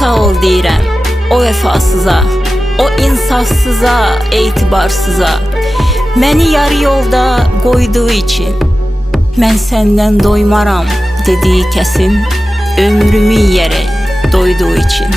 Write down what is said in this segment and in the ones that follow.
deyirəm o vəfasıza, o insafsıza, etibarsıza. Məni yarı yolda qoyduğu için mən səndən doymaram dediyi kəsin ömrümü yiyərək doyduğu için.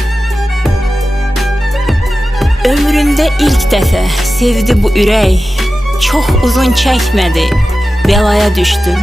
Ömründə ilk dəfə sevdi bu ürək. Çox uzun çəkmədi, belaya düşdüm.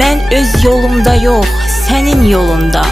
Mən öz yolumda yox, sənin yolunda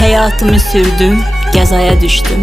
həyatımı sürdüm, qəzaya düşdüm.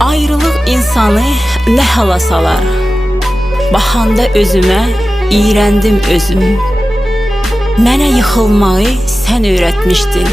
Ayrılıq insanı nə hala salar? Baxanda özümə iyrəndim özüm. Mənə yıxılmağı sən öyrətmişdin.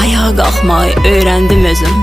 Ayağa qalxmağı öyrəndim özüm.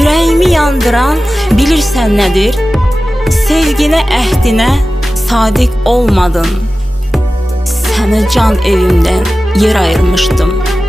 Ürəyimi yandıran bilirsən nədir? Sevginə, əhdinə sadiq olmadın. Sənə can evimdən yer ayırmışdım.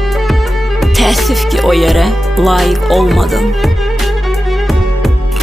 Təəssüf ki o yerə layiq olmadın.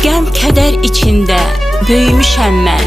Qəm kədər içində böyümüşəm mən.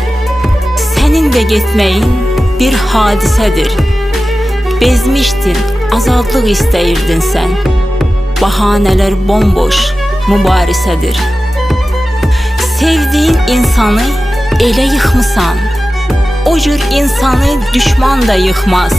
Sənin də getməyin bir hadisədir. Bezmişdin, azadlıq istəyirdin sən. Bahanələr bomboş, mübarizədir. Sevdiyin insanı elə yıxmısan. O cür insanı düşman da yıxmaz.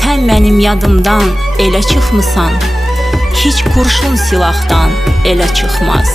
Sən mənim yadımdan elə çıxmısan. Heç kurşun silahdan elə çıxmaz.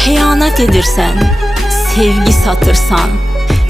Xəyanət edirsən, sevgi satırsan.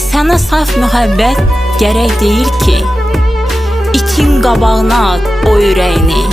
Sənə saf mühəbbət gərək deyil ki, itin qabağına at o ürəyini.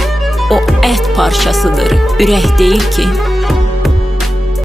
O ət parçasıdır, ürək deyil ki.